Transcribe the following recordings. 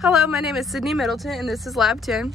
Hello, my name is Sydney Middleton and this is Lab 10.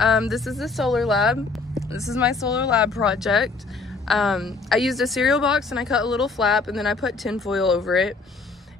Um, this is the solar lab. This is my solar lab project. Um, I used a cereal box and I cut a little flap and then I put tinfoil over it.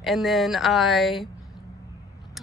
And then I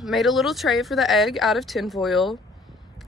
made a little tray for the egg out of tinfoil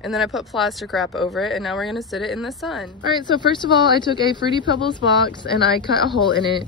and then I put plastic wrap over it and now we're gonna sit it in the sun. All right, so first of all, I took a Fruity Pebbles box and I cut a hole in it,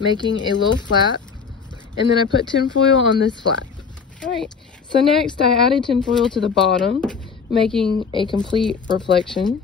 making a little flap. And then I put tinfoil on this flap. All right, so next I added tinfoil to the bottom, making a complete reflection.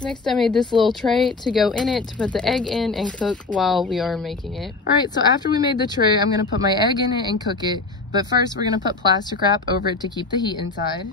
Next I made this little tray to go in it to put the egg in and cook while we are making it. All right, so after we made the tray, I'm gonna put my egg in it and cook it. But first we're gonna put plastic wrap over it to keep the heat inside.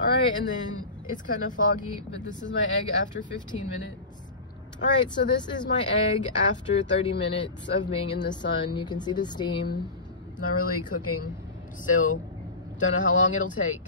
All right, and then it's kind of foggy, but this is my egg after 15 minutes. All right, so this is my egg after 30 minutes of being in the sun. You can see the steam, not really cooking still. Don't know how long it'll take.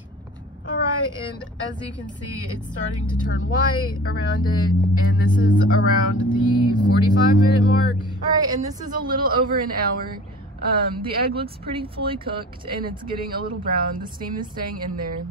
All right, and as you can see, it's starting to turn white around it, and this is around the 45 minute mark. All right, and this is a little over an hour. Um, the egg looks pretty fully cooked, and it's getting a little brown. The steam is staying in there.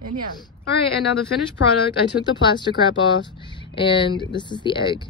And yeah. All right, and now the finished product, I took the plastic wrap off and this is the egg.